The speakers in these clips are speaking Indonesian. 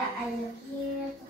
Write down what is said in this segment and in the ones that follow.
I love you.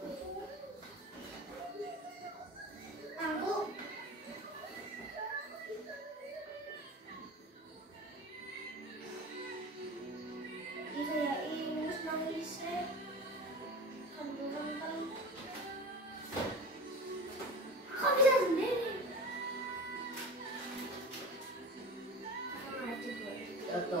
Ito.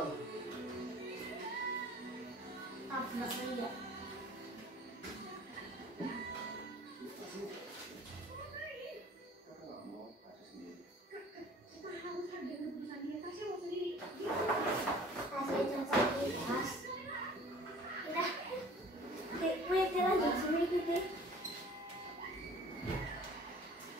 Ah, Tapos na sa'yo.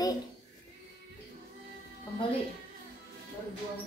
Kembali. kembali berbuang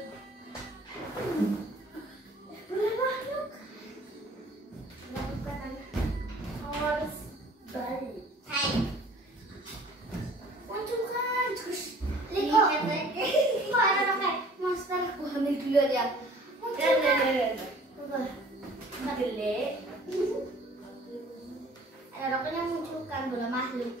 bukan bola makhluk.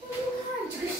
Bukan.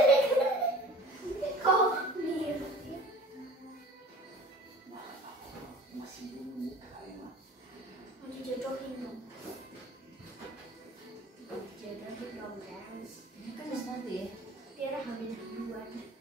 enlightenment.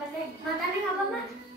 Makannya sih? Apa, Mak?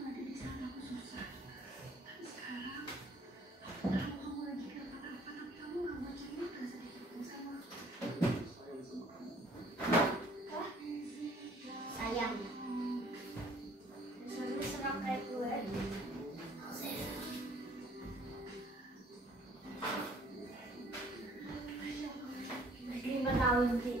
thousand.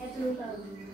Every thousand.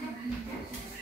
Thank you.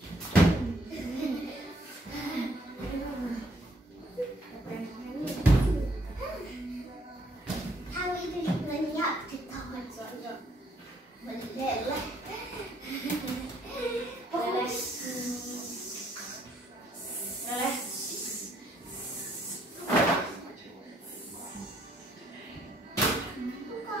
Bye.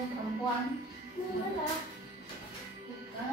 yang perempuan.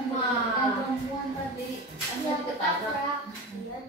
Bukan perempuan tadi. Iya, ketabrak. Iya,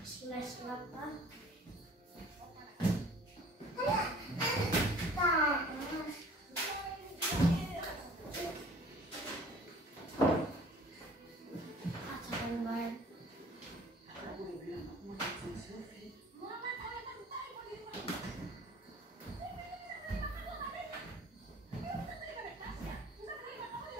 Bismillahirrahmanirrahim.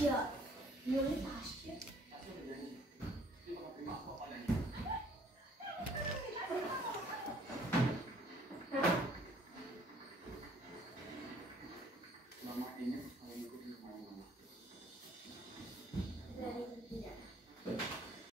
叫有人打湿